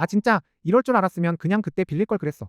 아 진짜 이럴 줄 알았으면 그냥 그때 빌릴 걸 그랬어.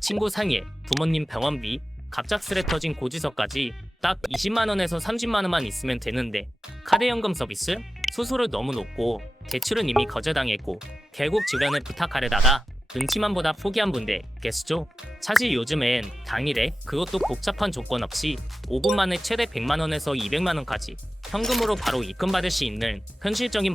친구 상해, 부모님 병원비, 갑작스레 터진 고지서까지 딱 20만 원에서 30만 원만 있으면 되는데 카드 연금 서비스 수수료 너무 높고 대출은 이미 거절당했고 결국 주변에 부탁하려다가 눈치만 보다 포기한 분들 계시죠? 사실 요즘엔 당일에 그것도 복잡한 조건 없이 5분 만에 최대 100만 원에서 200만 원까지 현금으로 바로 입금받을 수 있는 현실적인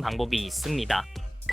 방법이 있습니다.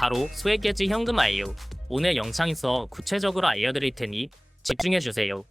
바로 소액계지 현금화예요. 오늘 영상에서 구체적으로 알려드릴 테니 집중해 주세요.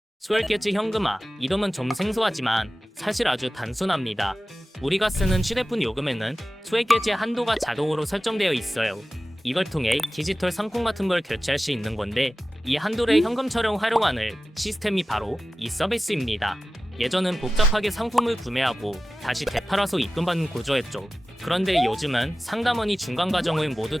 수월계지 현금화 이름은 좀 생소하지만 사실 아주 단순합니다. 우리가 쓰는 휴대폰 요금에는 수액계지 한도가 자동으로 설정되어 있어요. 이걸 통해 디지털 상품 같은 걸 결제할 수 있는 건데 이 한도를 현금 촬영 활용하는 시스템이 바로 이 서비스입니다. 예전은 복잡하게 상품을 구매하고 다시 되팔아서 입금받는 구조였죠. 그런데 요즘은 상담원이 중간 과정을 모두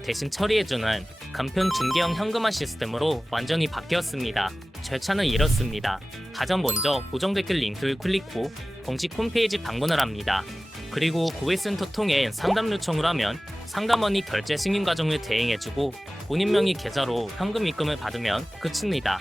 대신 처리해주는 간편 중개형 현금화 시스템으로 완전히 바뀌었습니다. 절차는 이렇습니다. 가장 먼저 고정 댓글 링크를 클릭 후 공식 홈페이지 방문을 합니다. 그리고 고객센터 통해 상담 요청을 하면 상담원이 결제 승인 과정을 대행해주고 본인 명의 계좌로 현금 입금을 받으면 끝입니다.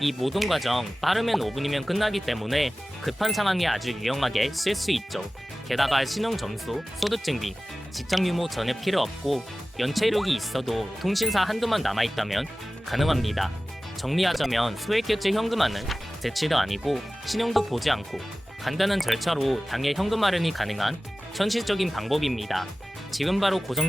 이 모든 과정 빠르면 5분이면 끝나기 때문에 급한 상황에 아주 유용하게 쓸 수 있죠. 게다가 신용 점수, 소득 증빙, 직장 유무 전혀 필요 없고 연체 이력이 있어도 통신사 한두만 남아 있다면 가능합니다. 정리하자면 소액결제 현금화는 대치도 아니고 신용도 보지 않고 간단한 절차로 당일 현금 마련이 가능한 현실적인 방법입니다. 지금 바로 고정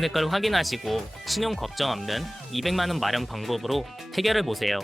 댓글 확인하시고 신용 걱정 없는 200만 원 마련 방법으로 해결해 보세요.